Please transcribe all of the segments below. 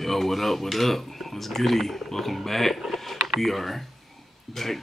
Yo, what up? What up? What's goody? Welcome back. We are back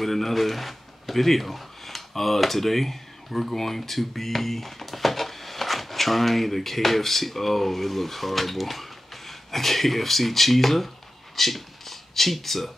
with another video. Uh, today we're going to be trying the KFC. Oh, it looks horrible. The KFC cheesa, che cheetza.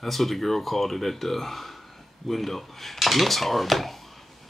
That's what the girl called it at the window. It looks horrible.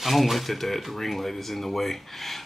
I don't like that that ring light is in the way,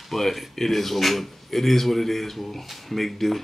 but it is what it is what it is. We'll make do.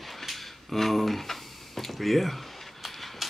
Um, but yeah,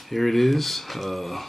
here it is. Uh,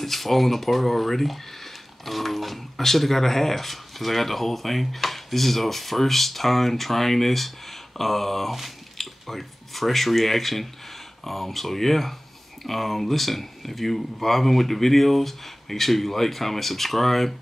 it's falling apart already. Um, I should have got a half because I got the whole thing. This is our first time trying this, uh, like fresh reaction. Um, so yeah, um, listen, if you vibing with the videos, make sure you like, comment, subscribe.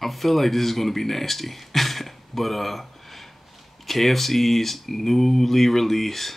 I feel like this is going to be nasty, but uh, KFC's newly released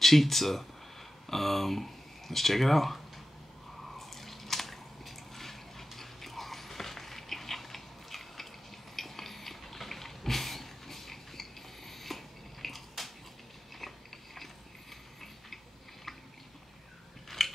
Cheetza. Um, let's check it out.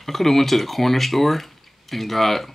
I could have went to the corner store and got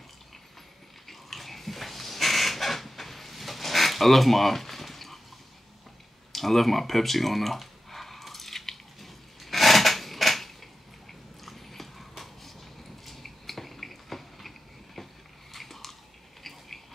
I left my I left my Pepsi on the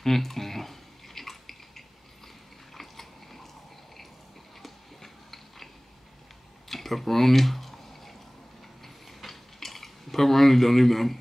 Mm-mm. Pepperoni. Pepperoni don't even.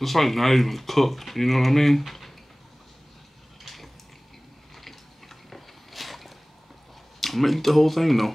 It's like not even cooked, you know what I mean? I'm gonna eat the whole thing though.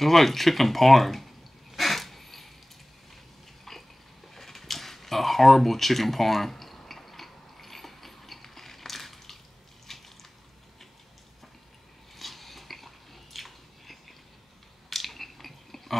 It's like chicken parm. A horrible chicken parm.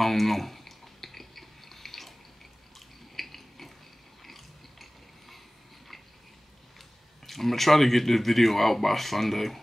I don't know. I'm gonna try to get this video out by Sunday.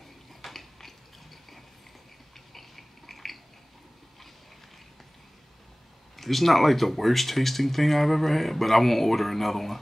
It's not like the worst tasting thing I've ever had, but I won't order another one.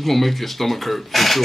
It's gonna make your stomach hurt for sure.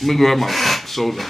Let me grab my soda.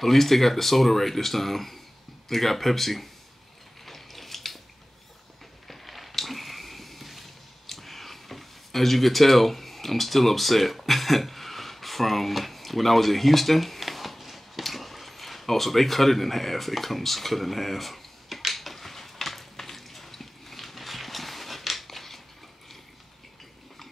At least they got the soda right this time. They got Pepsi. As you could tell, I'm still upset from when I was in Houston. Oh, so they cut it in half. It comes cut in half.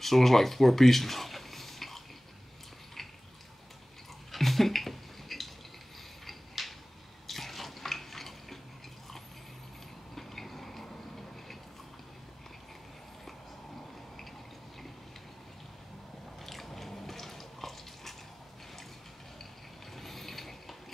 So it's like four pieces.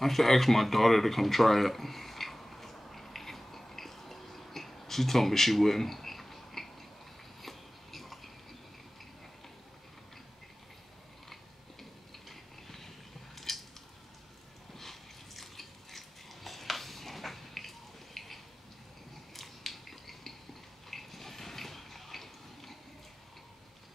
I should ask my daughter to come try it. She told me she wouldn't.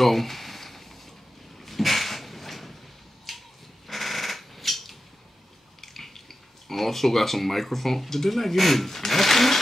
So I also got some microphone. Did they not give me napkins?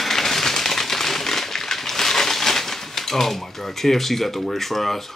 Oh my god, KFC got the worst fries.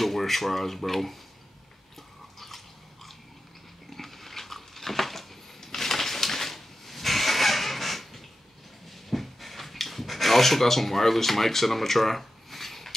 The worst fries, bro. I also got some wireless mics that I'm gonna try.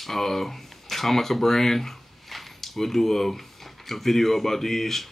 Uh, Comica brand. We'll do a, a video about these.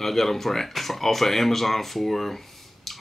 I got them for, for off of Amazon for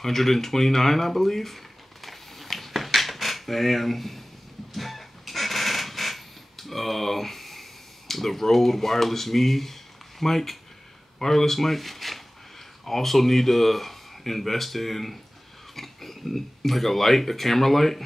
129, I believe. And uh, the Rode Wireless Me mic, wireless mic. I also need to invest in like a light, a camera light.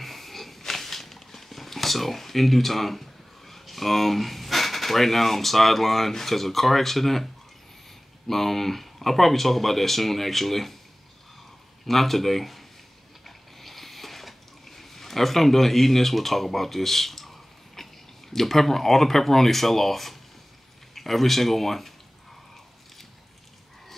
So in due time. Um, right now I'm sidelined because of a car accident. Um, I'll probably talk about that soon actually. Not today. After I'm done eating this, we'll talk about this. The pepper, all the pepperoni fell off. Every single one.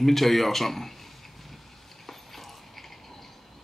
Let me tell y'all something.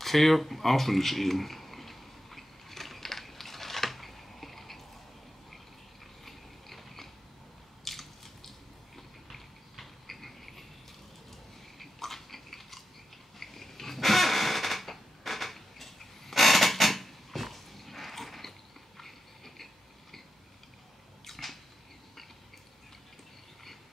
KF, I'll finish eating.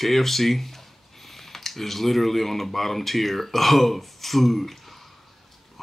KFC is literally on the bottom tier of food,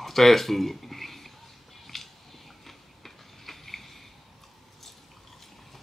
fast food.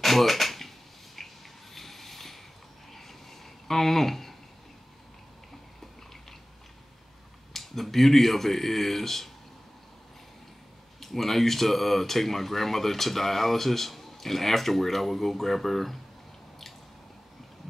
But I don't know. The beauty of it is when I used to uh, take my grandmother to dialysis, and afterward I would go grab her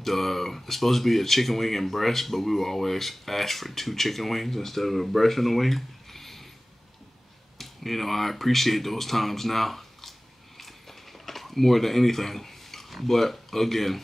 the uh, it's supposed to be a chicken wing and breast, but we will always ask for two chicken wings instead of a breast and a wing. You know, I appreciate those times now more than anything. But again,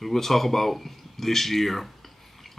we will talk about this year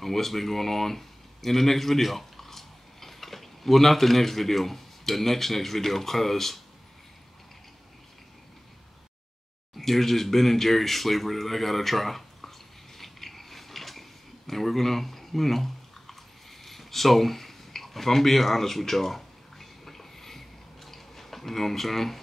and what's been going on in the next video. Well, not the next video, the next next video, cause there's this Ben and Jerry's flavor that I gotta try and we're gonna, you know. So, if I'm being honest with y'all, you know what I'm saying?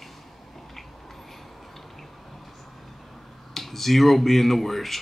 Zero being the worst,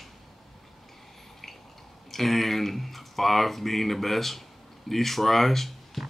and five being the best. These fries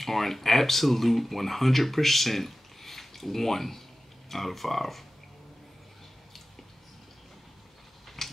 are an absolute 100% one out of five.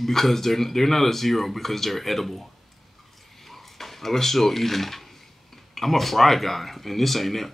Because they're they're not a zero because they're edible. I was still eating. I'm a fry guy, and this ain't it.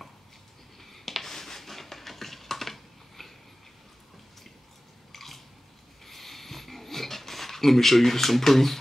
Let me show you some proof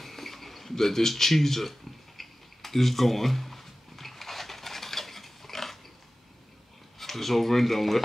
that this cheese is gone. It's over and done with.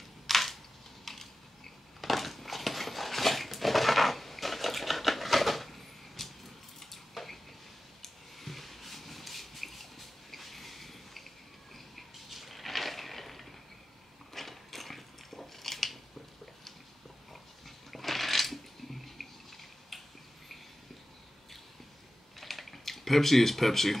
Pepsi is Pepsi.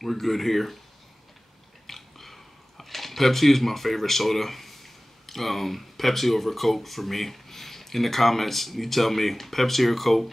We're good here. Pepsi is my favorite soda. Um, Pepsi over Coke for me. In the comments, you tell me Pepsi or Coke.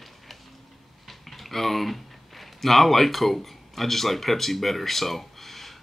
Um, now I like Coke. I just like Pepsi better. So,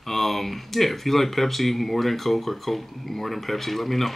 um, yeah, if you like Pepsi more than Coke or Coke more than Pepsi, let me know.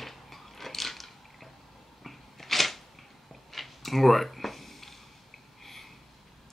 All right.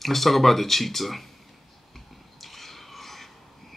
Let's talk about the chizza.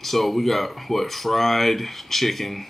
So we got what fried chicken.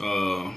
Uh,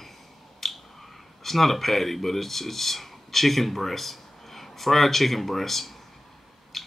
it's not a patty, but it's it's chicken breast, fried chicken breast.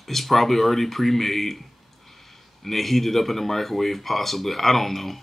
It's probably already pre-made, and they heat it up in the microwave. Possibly, I don't know.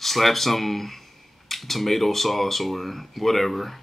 Slap some tomato sauce or whatever.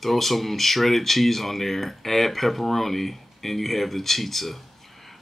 Throw some shredded cheese on there. Add pepperoni, and you have the chizza.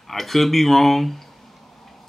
I could be wrong.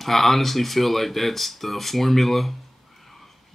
I honestly feel like that's the formula.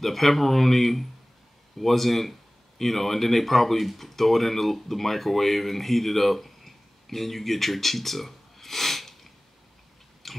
The pepperoni wasn't, you know, and then they probably throw it in the, the microwave and heat it up, and you get your chizza.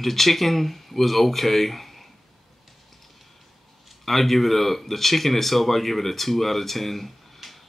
The chicken was okay. I give it a the chicken itself. I give it a two out of ten.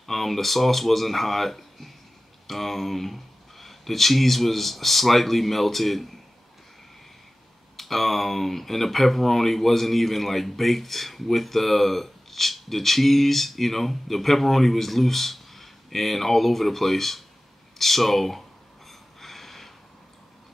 Um, the sauce wasn't hot. Um, the cheese was slightly melted. Um, and the pepperoni wasn't even like baked with the the cheese. You know, the pepperoni was loose and all over the place. So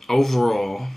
overall,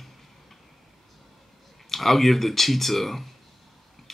I'll give the cheetah.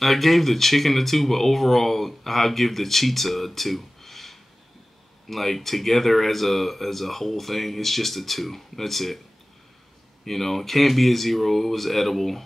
I gave the chicken a two, but overall, I'll give the cheetah a two like together as a as a whole thing, it's just a two. That's it. You know, it can't be a zero. It was edible.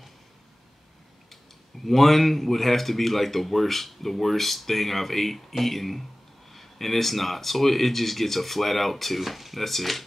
One would have to be like the worst the worst thing I've ate eaten, and it's not. So it, it just gets a flat out two. That's it.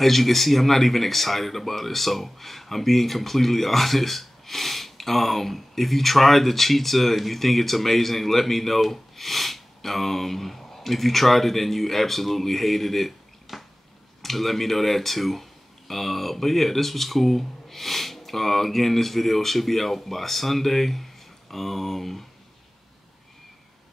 As you can see, I'm not even excited about it. So I'm being completely honest. Um, if you tried the chizza and you think it's amazing, let me know. Um, if you tried it and you absolutely hated it, let me know that too. Uh, but yeah, this was cool. Uh, again, this video should be out by Sunday. Um,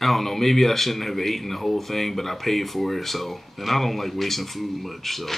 I don't know. Maybe I shouldn't have eaten the whole thing, but I paid for it. So, and I don't like wasting food much. So,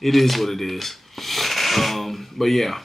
it is what it is. Um, but yeah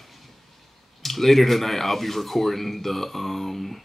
later tonight I'll be recording the um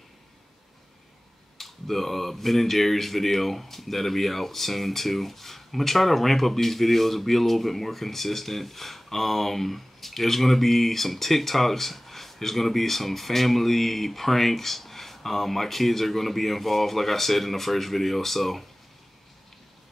the uh, Ben and Jerry's video that'll be out soon too. I'm gonna try to ramp up these videos and be a little bit more consistent. Um, there's gonna be some TikToks. There's gonna be some family pranks. Um, my kids are gonna be involved, like I said in the first video. So,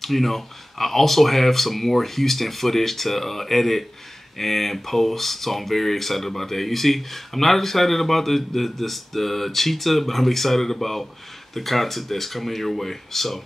you know, I also have some more Houston footage to uh, edit and post. So I'm very excited about that. You see, I'm not excited about the the this, the chizza, but I'm excited about the content that's coming your way. So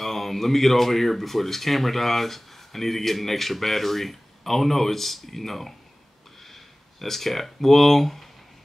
um, let me get over here before this camera dies. I need to get an extra battery. Oh no, it's know that's cap. Well,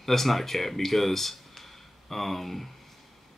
that's not cap because um,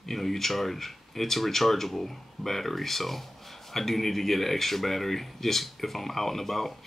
you know you charge. It's a rechargeable battery, so I do need to get an extra battery just if I'm out and about.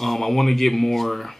Um, I want to get more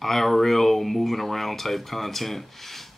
IRL moving around type content.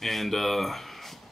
And, uh,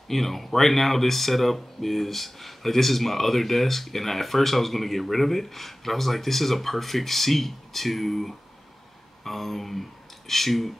you know, right now this setup is like this is my other desk. And at first I was going to get rid of it. But I was like, this is a perfect seat to um, shoot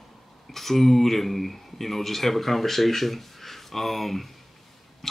food and, you know, just have a conversation. Um,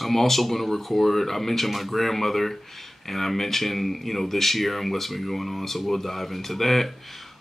I'm also going to record, I mentioned my grandmother and I mentioned, you know, this year and what's been going on. So we'll dive into that.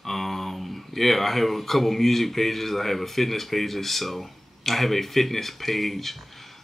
Um, yeah, I have a couple music pages. I have a fitness pages. So I have a fitness page.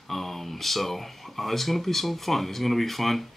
Um, so uh, it's gonna be so fun. It's gonna be fun.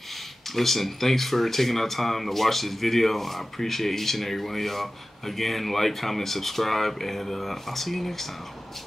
Listen, thanks for taking our time to watch this video. I appreciate each and every one of y'all. Again, like, comment, subscribe, and uh, I'll see you next time.